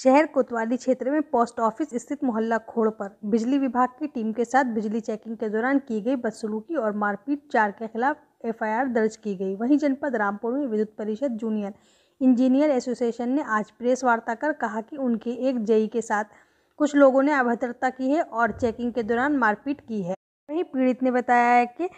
शहर कोतवाली क्षेत्र में पोस्ट ऑफ़िस स्थित मोहल्ला खोड़ पर बिजली विभाग की टीम के साथ बिजली चेकिंग के दौरान की गई बदसलूकी और मारपीट चार के खिलाफ एफआईआर दर्ज की गई। वहीं जनपद रामपुर में विद्युत परिषद जूनियर इंजीनियर एसोसिएशन ने आज प्रेस वार्ता कर कहा कि उनके एक जेई के साथ कुछ लोगों ने अभद्रता की है और चेकिंग के दौरान मारपीट की है। वहीं पीड़ित ने बताया है कि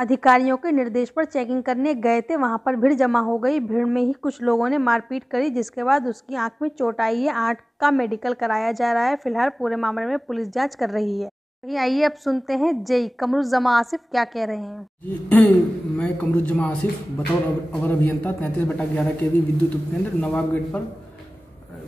अधिकारियों के निर्देश पर चेकिंग करने गए थे। वहाँ पर भीड़ जमा हो गई। भीड़ में ही कुछ लोगों ने मारपीट करी, जिसके बाद उसकी आँख में चोट आई। है आठ का मेडिकल कराया जा रहा है। फ़िलहाल पूरे मामले में पुलिस जाँच कर रही है। वही आइए, अब सुनते हैं जय कमरुज जमा आसिफ क्या कह रहे हैं? मैं कमरुज जमा आसिफ, बतौर अवर अभियंता, तैंतीस बटा ग्यारह के भी विद्युत उपकेंद्र, नवाब गेट पर,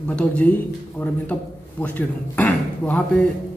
बतौर जेई और अभियंता पोस्टेड हूँ। वहाँ पे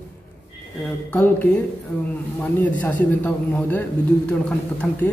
कल के माननीय अधिशासी अभियंता महोदय विद्युत वितरण खंड प्रथम के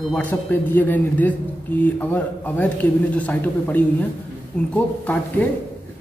व्हाट्सएप पे दिए गए निर्देश कि अगर अवैध केबिनेट जो साइटों पे पड़ी हुई हैं, उनको काट के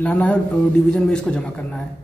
लाना है और डिवीज़न में इसको जमा करना है।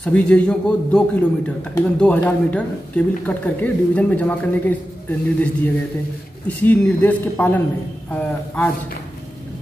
सभी जेईओ को दो किलोमीटर, तकरीबन दो हज़ार मीटर केबल कट करके डिवीज़न में जमा करने के निर्देश दिए गए थे। इसी निर्देश के पालन में आज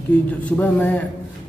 की सुबह मैं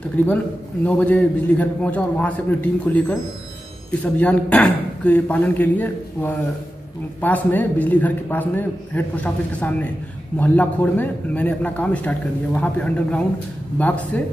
तकरीबन नौ बजे बिजली घर पर पहुँचा और वहाँ से अपनी टीम को लेकर इस अभियान के पालन के लिए पास में, बिजली घर के पास में, हेड पोस्ट ऑफ़िस के सामने, मोहल्ला खोड़ में मैंने अपना काम स्टार्ट कर दिया। वहाँ पे अंडरग्राउंड बाग से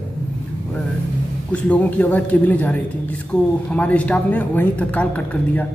कुछ लोगों की अवैध केबिलें जा रही थी, जिसको हमारे स्टाफ ने वहीं तत्काल कट कर दिया।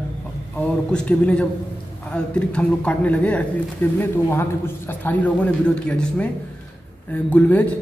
और कुछ केबिलें जब अतिरिक्त हम लोग काटने लगे, अतिरिक्त केबिलें तो वहाँ के कुछ स्थानीय लोगों ने विरोध किया, जिसमें गुलवेज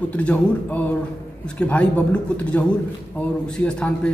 पुत्र जहूर और उसके भाई बबलू पुत्र जहूर और उसी स्थान पे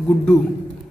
गुड्डू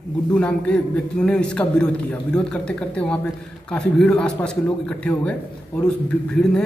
गुड्डू नाम के व्यक्तियों ने इसका विरोध किया। विरोध करते करते वहाँ पे काफ़ी भीड़ आसपास के लोग इकट्ठे हो गए और उस भीड़ ने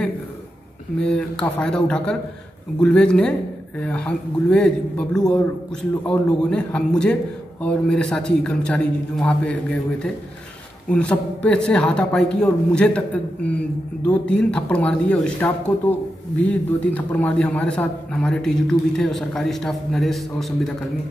में का फ़ायदा उठाकर गुलवेज ने हम गुलवेज बबलू और कुछ लो, और लोगों ने हम मुझे और मेरे साथी कर्मचारी जो वहाँ पे गए हुए थे उन सब पे से हाथापाई की और मुझे तक दो तीन थप्पड़ मार दिए और स्टाफ को तो भी दो तीन थप्पड़ मार दिए। हमारे साथ हमारे टी भी थे और सरकारी स्टाफ नरेश और संविदा कर्मी।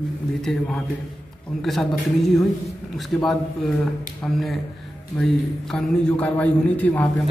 भी थे वहाँ पे। उनके साथ बदतमीजी हुई। उसके बाद हमने भाई कानूनी जो कार्रवाई होनी थी वहाँ पे हम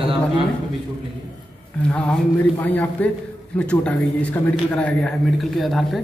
हाँ हम मेरी बाई आँख पे इसमें चोट आ गई है। इसका मेडिकल कराया गया है। मेडिकल के आधार पे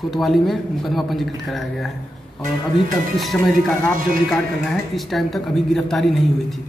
कोतवाली में मुकदमा पंजीकृत कराया गया है। और अभी तक इस समय रिकॉर्ड आप जब रिकॉर्ड कर रहे हैं इस टाइम तक अभी गिरफ्तारी नहीं हुई थी।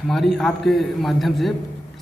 हमारी आपके माध्यम से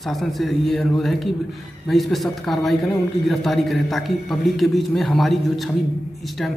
शासन से ये अनुरोध है कि भाई इस पर सख्त कार्रवाई करें उनकी गिरफ्तारी करें ताकि पब्लिक के बीच में हमारी जो छवि इस टाइम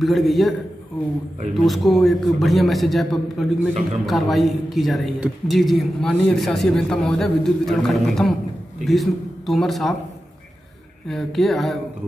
बिगड़ गई है तो उसको एक बढ़िया मैसेज जाए पब्लिक में कि कार्रवाई की जा रही है। जी जी माननीय अधिशासी अभियंता महोदय विद्युत वितरण खंड प्रथम भीष्म तोमर साहब के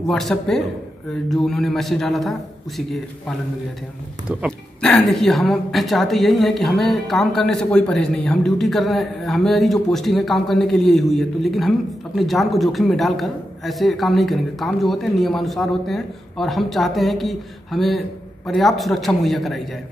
व्हाट्सएप पे जो उन्होंने मैसेज डाला था उसी के पालन में गए थे हम तो अब देखिए हम चाहते यही है कि हमें काम करने से कोई परहेज नहीं है। हम ड्यूटी कर रहे हैं हमारी जो पोस्टिंग है काम करने के लिए ही हुई है। तो लेकिन हम अपनी जान को जोखिम में डालकर ऐसे काम नहीं करेंगे। काम जो होते हैं नियमानुसार होते हैं और हम चाहते हैं कि हमें पर्याप्त सुरक्षा मुहैया कराई जाए।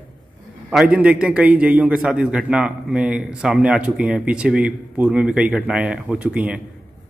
आए दिन देखते हैं कई जेईओं के साथ इस घटना में सामने आ चुकी हैं। पीछे भी पूर्व में भी कई घटनाएँ हो चुकी हैं।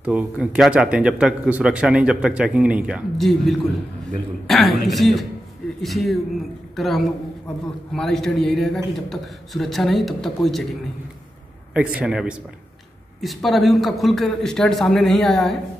तो क्या चाहते हैं? जब तक सुरक्षा नहीं जब तक चेकिंग नहीं किया? जी बिल्कुल। बिल्कुल। इसी इसी तरह हम अब हमारा स्टैंड यही रहेगा कि जब तक सुरक्षा नहीं तब तक कोई चेकिंग नहीं एक्शन है अब इस पर। इस पर अभी उनका खुलकर स्टैंड सामने नहीं आया है।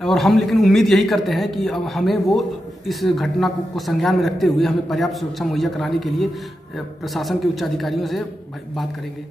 और हम लेकिन उम्मीद यही करते हैं कि अब हमें वो इस घटना को, को संज्ञान में रखते हुए हमें पर्याप्त सुरक्षा मुहैया कराने के लिए प्रशासन के उच्च अधिकारियों से बात करेंगे।